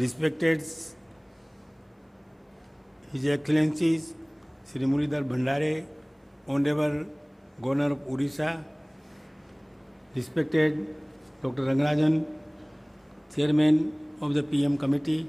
respected His Excellencies Sri Muridhar Bhandare, Honorable Governor of Odisha, respected Dr. Rangarajan, Chairman of the PM Committee,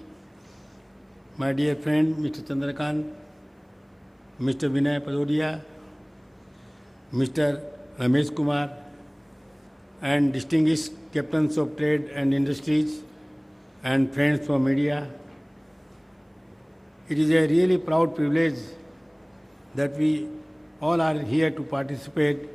my dear friend Mr. Chandrakant, Mr. Vinay Padodia, Mr. Ramesh Kumar, and distinguished captains of trade and industries and friends from media. It is a really proud privilege that we all are here to participate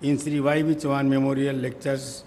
in Sri Y.B. Chavan Memorial Lectures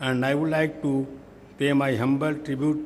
and I would like to pay my humble tribute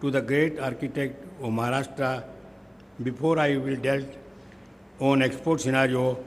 to the great architect of Maharashtra before I will delve on export scenario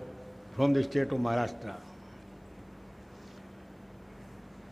from the state of Maharashtra.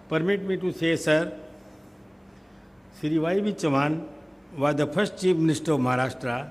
Permit me to say, sir, Sri Y.B. Chavan was the first Chief Minister of Maharashtra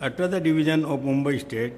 after the division of Mumbai State,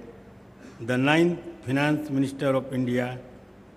the ninth Finance Minister of India,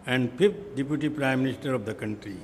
and fifth Deputy Prime Minister of the country.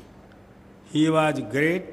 He was great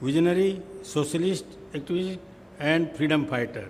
visionary, socialist, activist, and freedom fighter.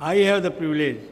I have the privilege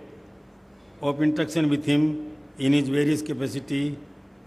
of interaction with him in his various capacity,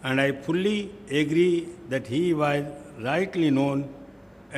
and I fully agree that he was rightly known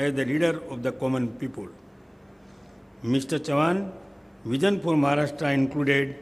as the leader of the common people. Mr. Chavan vision for Maharashtra included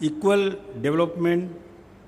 equal development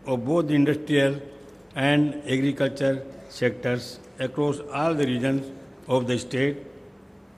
of both industrial and agriculture sectors across all the regions of the state,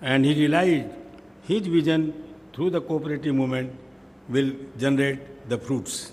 and he realized his vision through the cooperative movement will generate the fruits.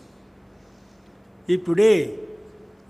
If today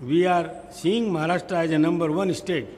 we are seeing Maharashtra as a number one state,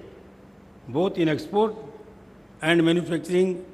both in export and manufacturing,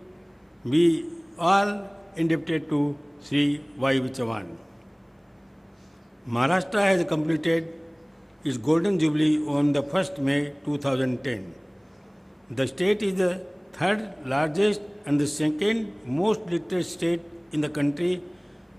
we all indebted to Sri Y.V. Chavan. Maharashtra has completed its golden jubilee on the 1st May 2010. The state is the third largest and the second most literate state in the country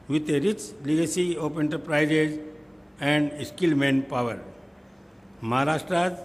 with a rich legacy of enterprises and skilled manpower. Maharashtra's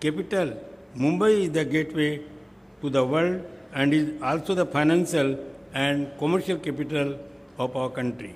capital, Mumbai, is the gateway to the world and is also the financial and commercial capital of our country.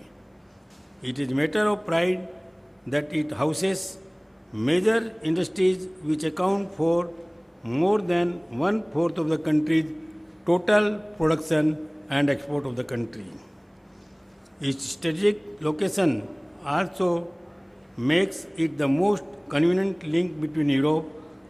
It is a matter of pride that it houses major industries which account for more than one fourth of the country's total production and export of the country. Its strategic location also makes it the most convenient link between Europe,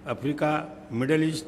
Africa, Middle East,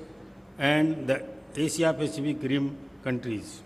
and the Asia Pacific Rim countries.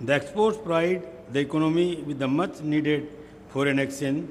The exports provide the economy with the much needed foreign exchange,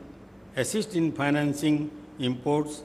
assist in financing imports,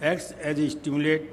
acts as a stimulate,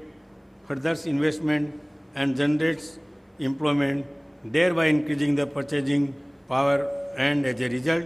furthers investment, and generates employment, thereby increasing the purchasing power and as a result,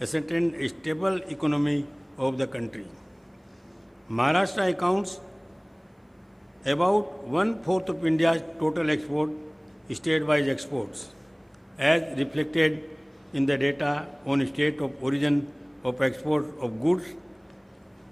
a stable economy of the country. Maharashtra accounts about one fourth of India's total export, state-wise exports, as reflected in the data on state of origin of export of goods,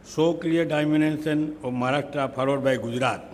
show clear domination of Maharashtra followed by Gujarat.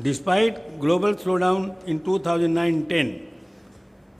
Despite global slowdown in 2009-10,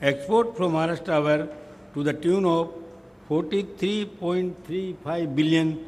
export from Maharashtra were to the tune of 43.35 billion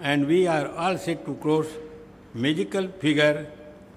and we are all set to cross magical figure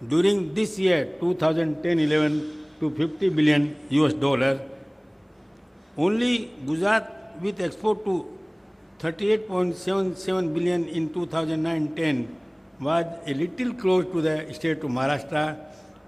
during this year 2010-11 to 50 billion US dollar. Only Gujarat with export to 38.77 billion in 2009-10 was a little close to the state of Maharashtra.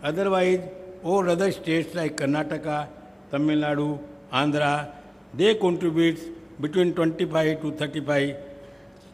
Otherwise, all other states like Karnataka, Tamil Nadu, Andhra, they contribute between 25 to 35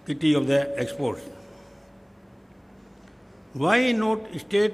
kt of the exports. Why not state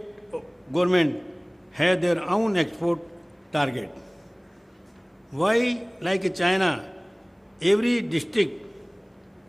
government have their own export target? Why, like China, every district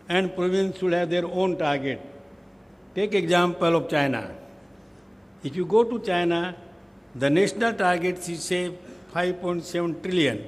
and province should have their own target? Take example of China. If you go to China, the national target is say 5.7 trillion,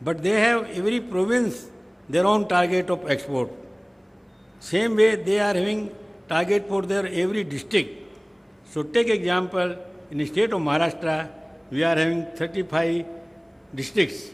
but they have every province their own target of export. Same way they are having target for their every district. So take example in the state of Maharashtra, we are having 35 districts.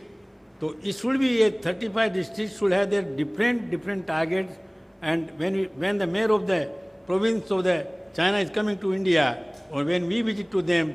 So it should be a 35 districts should have their different different targets. And when we, when the mayor of the province of the China is coming to India, or when we visit to them,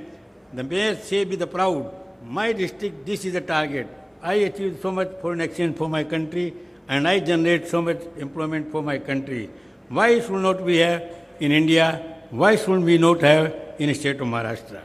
the mayor say with the proud, my district, this is the target. I achieved so much foreign exchange for my country, and I generate so much employment for my country. Why should not we have in India? Why should we not have in the state of Maharashtra?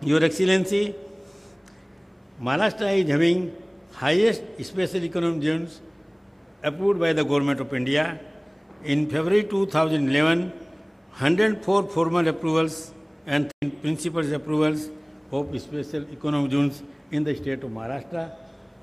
Your Excellency, Maharashtra is having highest special economic zones approved by the government of India. In February 2011, 104 formal approvals and principal approvals of special economic zones in the state of Maharashtra.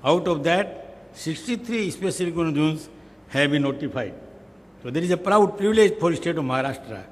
Out of that, 63 special economic zones have been notified. So there is a proud privilege for the state of Maharashtra.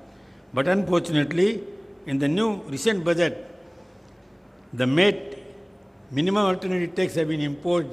But unfortunately, in the new recent budget, the MAT, minimum alternative tax, have been imposed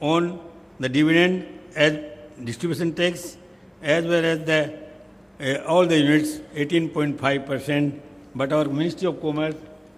on the dividend as distribution tax as well as the uh, all the units 18.5 percent. But our Ministry of Commerce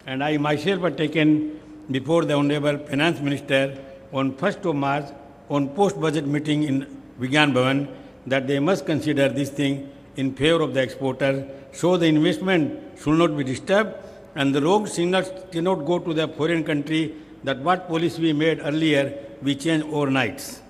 and I myself are taken before the Honorable Finance Minister on 1st of March on post-budget meeting in Vigyan Bhavan that they must consider this thing in favor of the exporter so the investment should not be disturbed and the rogue signals cannot go to the foreign country that what policy we made earlier we change overnight.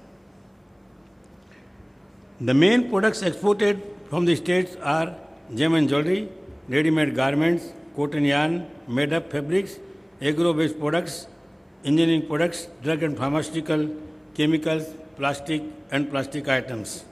The main products exported from the states are gem and jewelry, ready-made garments, cotton yarn, made-up fabrics, agro-based products, engineering products, drug and pharmaceutical, chemicals, plastic and plastic items.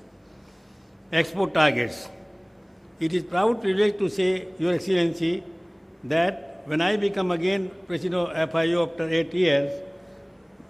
Export targets. It is proud privilege to say, Your Excellency, that when I become again President of FIEO after eight years,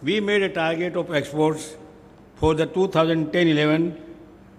we made a target of exports for the 2010-11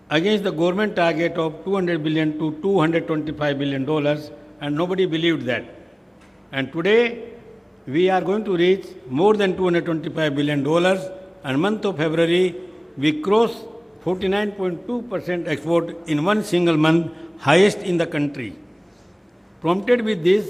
against the government target of 200 billion to 225 billion dollars, and nobody believed that. And today, we are going to reach more than 225 billion dollars, and month of February, we crossed 49.2% export in one single month, highest in the country. Prompted with this,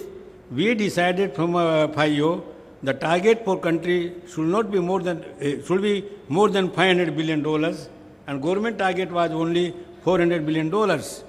we decided from uh, FIEO the target for country should not be more than uh, should be more than 500 billion dollars and government target was only 400 billion dollars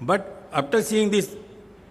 but after seeing this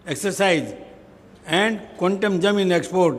exercise and quantum jump in export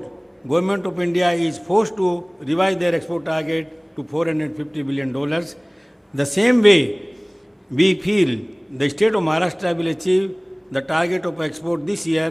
government of india is forced to revise their export target to 450 billion dollars the same way we feel the state of maharashtra will achieve the target of export this year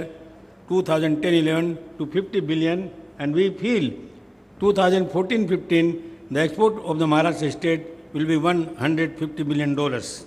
2010-11 to 50 billion and we feel 2014-15 the export of the Maharashtra state will be 150 billion dollars.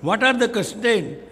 What are the constraints?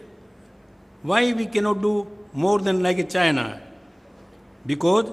Why we cannot do more than like China? Because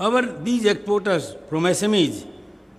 our these exporters from SMEs,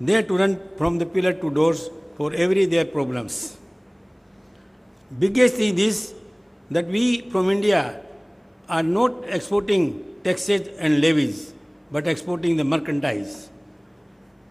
they have to run from the pillar to doors for every their problems. Biggest thing is that we from India are not exporting taxes and levies, but exporting the merchandise.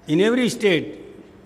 In every state,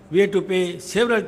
we have to pay several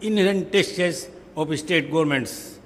inherent taxes of state governments,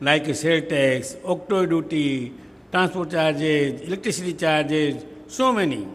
like sale tax, octroi duty, transport charges, electricity charges, so many.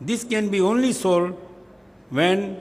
This can be only solved when,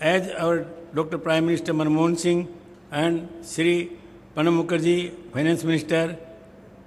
as our Dr. Prime Minister Manmohan Singh and Sri Pranab Mukherjee, Finance Minister,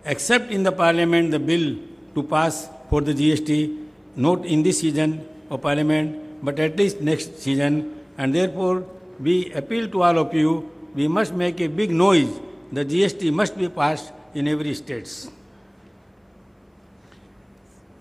accept in the Parliament the bill to pass for the GST, not in this season of Parliament, but at least next season. And therefore, we appeal to all of you, we must make a big noise. The GST must be passed in every state.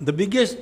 The biggest,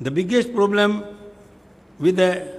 the biggest problem with the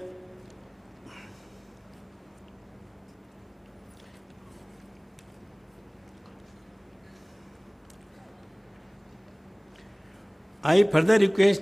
I further request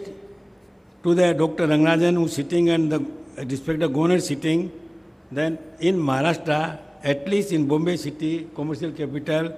to the Dr. Rangarajan who is sitting and the respected governor sitting, then in Maharashtra, at least in Bombay city, commercial capital,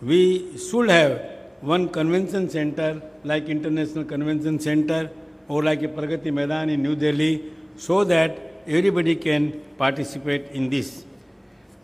we should have one convention center like International Convention Center or like a Pragati Maidan in New Delhi so that everybody can participate in this.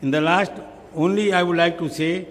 In the last only I would like to say,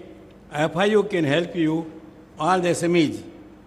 FIEO can help you, all the SMEs,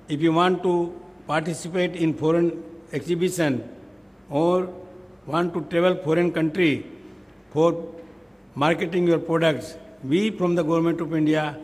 if you want to participate in foreign exhibition or want to travel foreign country for marketing your products, we from the government of India,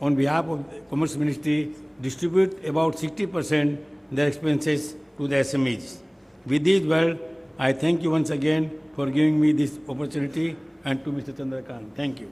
on behalf of the Commerce Ministry, distribute about 60% their expenses to the SMEs. With these words, I thank you once again for giving me this opportunity and to Mr. Chandrakant. Thank you.